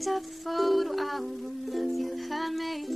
Picked up the photo album that you had made.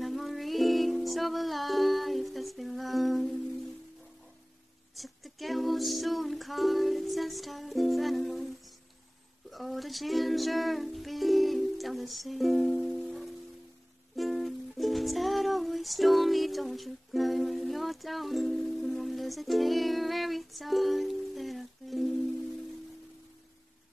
Memories of a life that's been loved. Took the get soon cards and stuffed animals. All the ginger beat down the sink. Dad always told me, don't you cry when you're down. Mom does a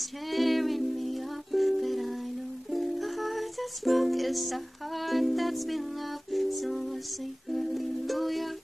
it's tearing me up. But I know a heart that's broke is a heart that's been loved. So I sing hallelujah.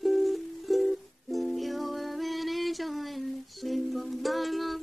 You were an angel in the shape of my mom.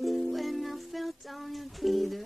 When I fell down, you'd be there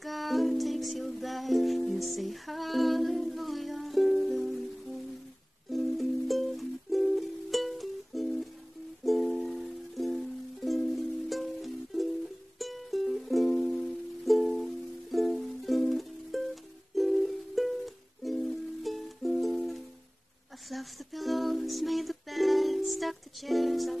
fluffed the pillows, made the bed, stuck the chairs up.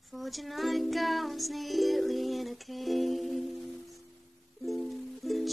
Fold your nightgowns neatly in a case.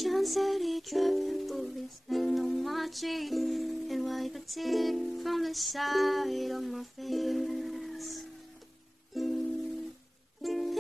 John said he'd drive and put his hand on my cheek and wipe a tear from the side of my face. And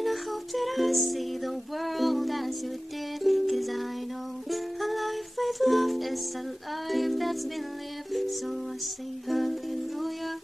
I hope that I see the world as you did. Cause I know a life with love is a life that's been lived. So I sing hallelujah.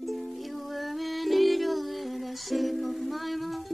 You were an angel in the shape of my mom.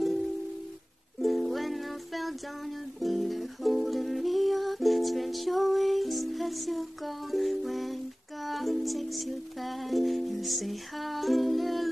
When I fell down, you'd be there holding me up. Spread your wings as you go. When God takes you back, you say hallelujah.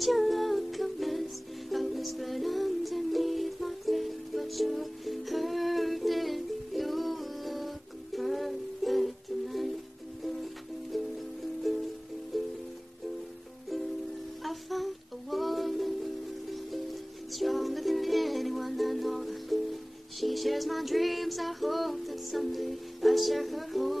Dreams. I hope that someday I share her home.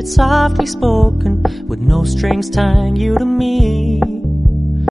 It's softly spoken with no strings tying you to me.